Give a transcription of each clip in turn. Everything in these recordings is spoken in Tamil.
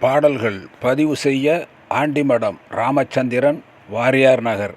பாடல்கள் பதிவு செய்ய ஆண்டிமடம் ராமச்சந்திரன் வாரியார் நகர்.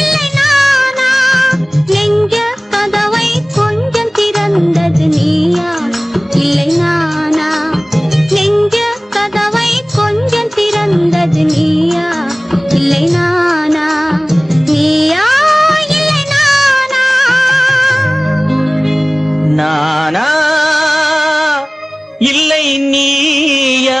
இல்லை நீயா?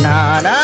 நானா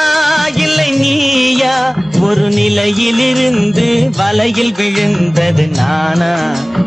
இல்லை நீயா? ஒரு நிலையிலிருந்து வலையில் விழுந்தது நானா?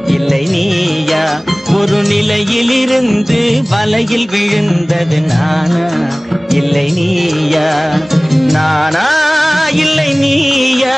இல்லை நீயா? ஒரு நிலையிலிருந்து வலையில் விழுந்தது நானா? இல்லை நீயா? நானா இல்லை நீயா?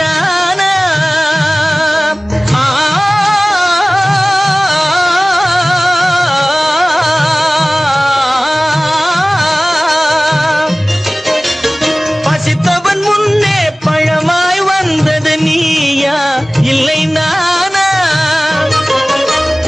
நானா? பசித்தவன் முன்னே பழமாய் வந்தது நீயா? இல்லை நானா?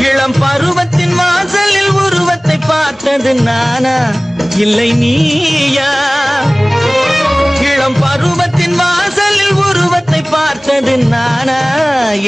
இளம் பருவத்தின் வாசலில் உருவத்தை பார்த்தது நானா? இல்லை நீயா?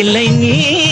இல்லை நீயா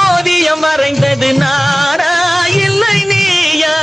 ஓவியம் வரைந்தது நானா இல்லை நீயா?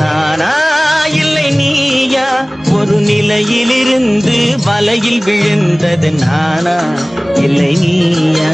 நானா இல்லை நீயா? ஒரு நிலையிலிருந்து வலையில் விழுந்தது நானா இல்லை நீயா?